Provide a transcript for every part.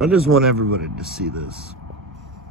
I just want everybody to see this.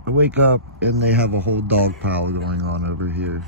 I wake up and they have a whole dog pile going on over here.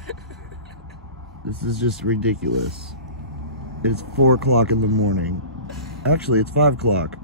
This is just ridiculous. It's four o'clock in the morning. Actually, it's five o'clock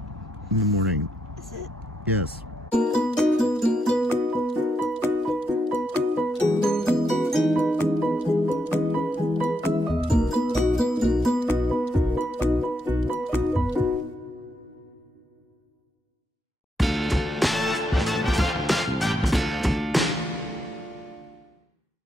in the morning. Is it? Yes.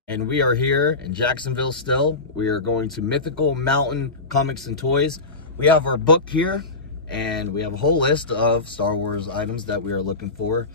And we are here in Jacksonville still. We are going to Mythical Mountain Comics and Toys. We have our book here, and we have a whole list of Star Wars items that we are looking for.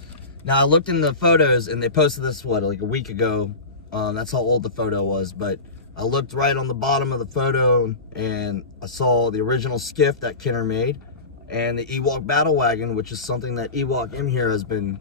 Now, I looked in the photos, and they posted this, what, like a week ago. Um, that's how old the photo was, but I looked right on the bottom of the photo, and I saw the original skiff that Kenner made, and the Ewok Battle Wagon, which is something that Ewok M here has been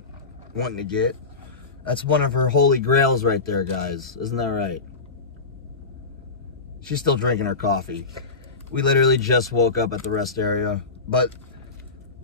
wanting to get. That's one of her holy grails right there, guys. Isn't that right? She's still drinking her coffee. We literally just woke up at the rest area. But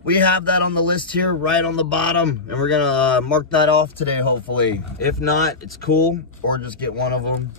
we have that on the list here right on the bottom. And we're going to uh, mark that off today, hopefully. If not, it's cool. Or just get one of them.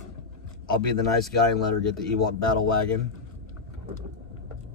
I'll be the nice guy and let her get the Ewok Battle Wagon.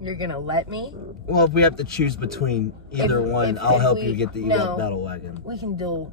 You're gonna let me? Well, if we have to choose between either If- one, if- I'll if help we- you get the Ewok no. Battle Wagon. We can duel.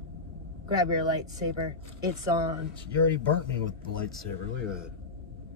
Grab your lightsaber. It's on. You already burnt me with the lightsaber. Look at that.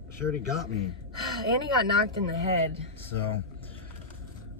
She already got me. And he got knocked in the head. So,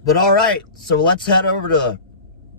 but all right. So let's head over to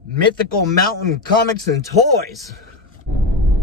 Mythical Mountain Comics and Toys.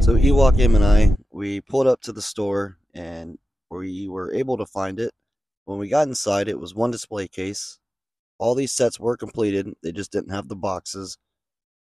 So Ewok M and I, we pulled up to the store and we were able to find it. When we got inside, it was one display case. All these sets were completed. They just didn't have the boxes.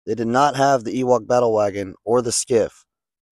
They did not have the Ewok Battle Wagon or the skiff.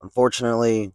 Unfortunately,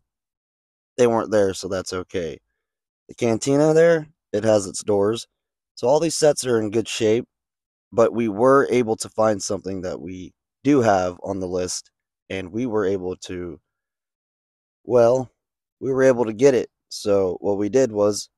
they weren't there, so that's okay. The cantina there, it has its doors. So all these sets are in good shape, but we were able to find something that we do have on the list, and we were able to well, we were able to get it. So what we did was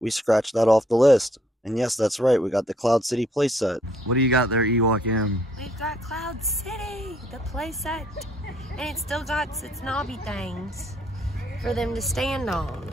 we scratched that off the list. And yes, that's right. We got the Cloud City playset. What do you got there, Ewok M? We've got Cloud City, the playset. And it still got its knobby things for them to stand on.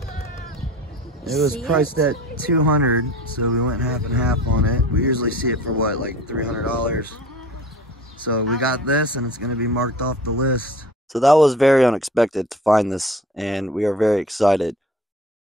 It was See it? priced at 200 so we went half and half on it. We usually see it for what, like $300? Uh-huh. So we got this and it's gonna be marked off the list. So that was very unexpected to find this, and we are very excited.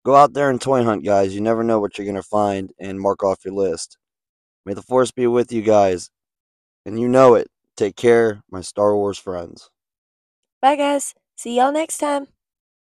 Go out there and toy hunt, guys. You never know what you're going to find and mark off your list. May the force be with you guys. And you know it. Take care, my Star Wars friends. Bye, guys. See y'all next time.